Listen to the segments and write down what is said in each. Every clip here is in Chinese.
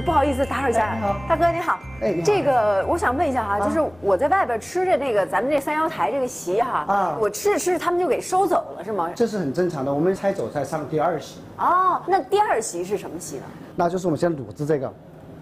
呃，不好意思打扰一下，哎你好。大哥你好。哎这个我想问一下哈，就是我在外边吃着那个咱们这三幺台这个席哈，啊。我吃着吃着他们就给收走了是吗？这是很正常的。我们才走才上第二席，哦，那第二席是什么席呢？那就是我们现在卤制这个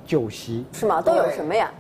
酒席，是吗？都有什么呀？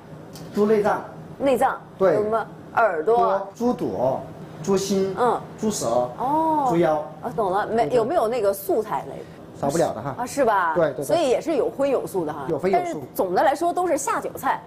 猪内脏、内脏，对。什么耳朵？猪肚、猪心、嗯。嗯、猪舌、哦。猪腰，啊，懂了，没有没有那个素菜类的？少不了的哈。啊，是吧？对对对所以也是有荤有素的哈。有荤有素但是总的来说都是下酒菜。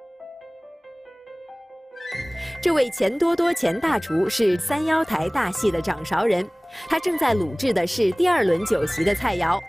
这位钱多多钱大厨是三幺台大戏的掌勺人，他正在卤制的是第二轮酒席的菜肴。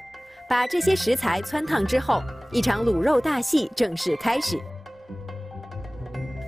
把这些食材汆烫之后，一场卤肉大戏正式开始。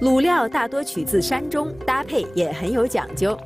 卤料大多取自山中，搭配也很有讲究。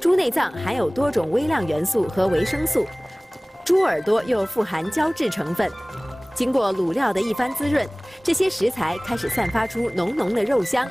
猪内脏含有多种微量元素和维生素，猪耳朵又富含胶质成分。经过卤料的一番滋润，这些食材开始散发出浓浓的肉香。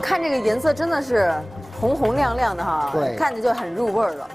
看这个颜色真的是红红亮亮的哈，对看着就很入味儿了。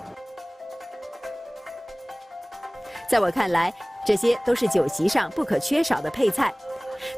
在我看来，这些都是酒席上不可缺少的配菜。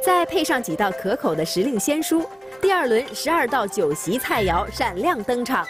再配上几道可口的时令鲜蔬，第二轮十二道酒席菜肴闪亮登场。